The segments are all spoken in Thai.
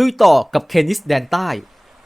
ลุยต่อกับเคนิสแดนใต้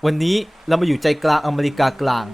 วันนี้เรามาอยู่ใจกลางอเมริกากลาง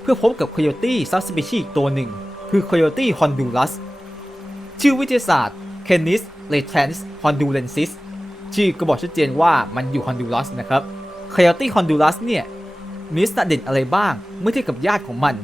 เพื่อพบกับโคโยตี้ซับสเปชีอีกตัวหนึ่ง คือโคโยตี้ฮอนดูรัส ชื่อวิทยาศาสตร์ Canis latens hondurensis ชื่อก็บอกชัดเจนว่ามันอยู่ฮอนดูรัสนะครับ Coyote Honduras เนี่ยมีลักษณะเด่นอะไรบ้างเมื่อเทียบกับญาติของมัน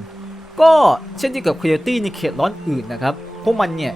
ก็เช่นเดียวกับ Coyote ในเขตร้อนอื่นนะครับ พวกมันเนี่ย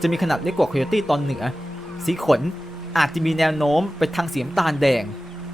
จะมีขนาดเล็กกว่า Coyote ตอนเหนือ สีขน อาจจะมีแนวโน้มไปทางสีน้ำตาลแดง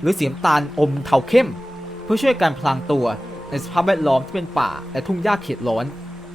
หรือสีน้ำตาลอมเทาเข้ม เพื่อช่วยการพลางตัวในสภาพแวดล้อมที่เป็นป่าและทุ่งหญ้าเขตร้อน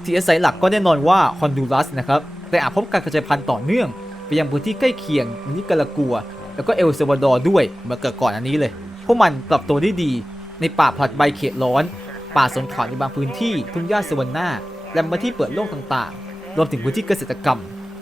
ที่อาศัยหลักก็แน่นอนว่าฮอนดูรัสนะครับแต่อาจพบการกระจายพันธุ์ต่อเนื่องไปยังพื้นที่ใกล้เคียงนิการากัว แล้วก็เอลซัลวาดอร์ด้วยเมื่อเกิดก่อนอันนี้เลย พวกมันปรับตัวได้ดี ในป่าผลัดใบเขตร้อน ป่าสนเขาในบางพื้นที่ทุ่งหญ้าสวรรณาและพื้นที่เปิดโล่งต่างๆ รวมถึงพื้นที่เกษตรกรรม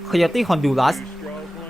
Coyote Honduras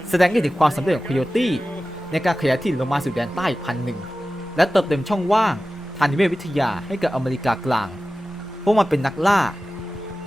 แสดงให้เห็นถึงความสำเร็จของ Coyote ในการขยายถิ่นลงมาสู่แดนใต้พันหนึ่งและเติมเต็มช่องว่างทางนิเวศวิทยาให้กับอเมริกากลาง พวกมันเป็นนักล่า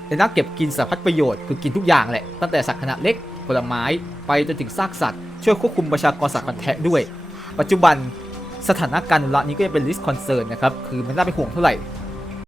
และนักเก็บกินสารพัดประโยชน์คือกินทุกอย่างแหละ ตั้งแต่สัตว์ขนาดเล็กผลไม้ไปจนถึงซากสัตว์ช่วยควบคุมประชากรสัตว์พันธุ์แทะด้วย ปัจจุบันสถานการอนุรักษ์นี้ก็ยังเป็น list concern นะครับ คือมันน่าเป็นห่วงเท่าไหร่